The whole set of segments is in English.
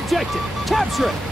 the objective. Capture it.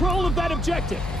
control of that objective.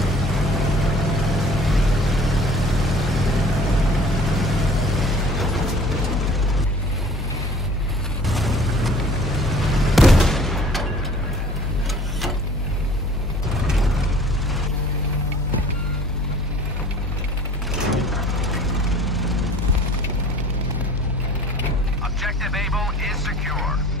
Active Able is secure.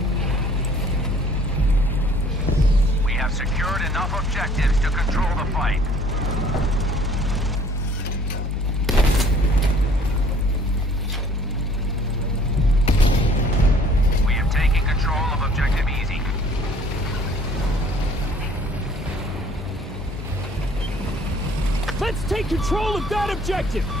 control of that objective!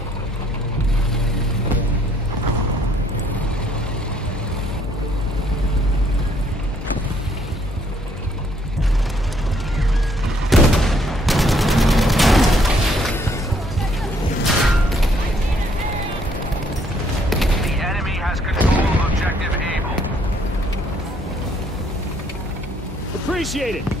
Appreciate it.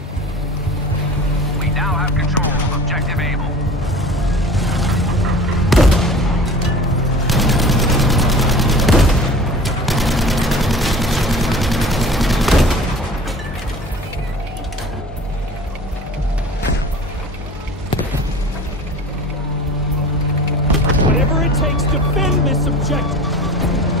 defend this objective.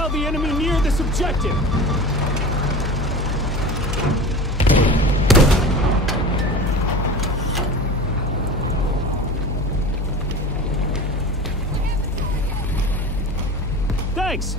allow the enemy near this objective! Thanks!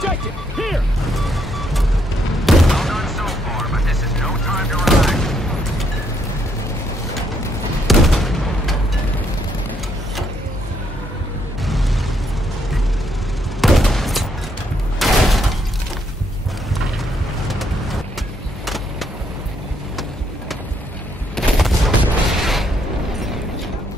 Take it! Here!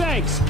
Thanks.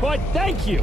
But thank you.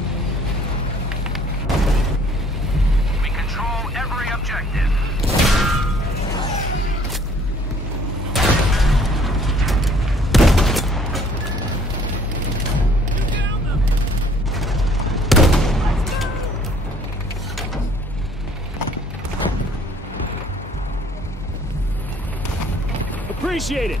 It.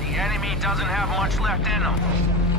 The enemy doesn't have much left in them.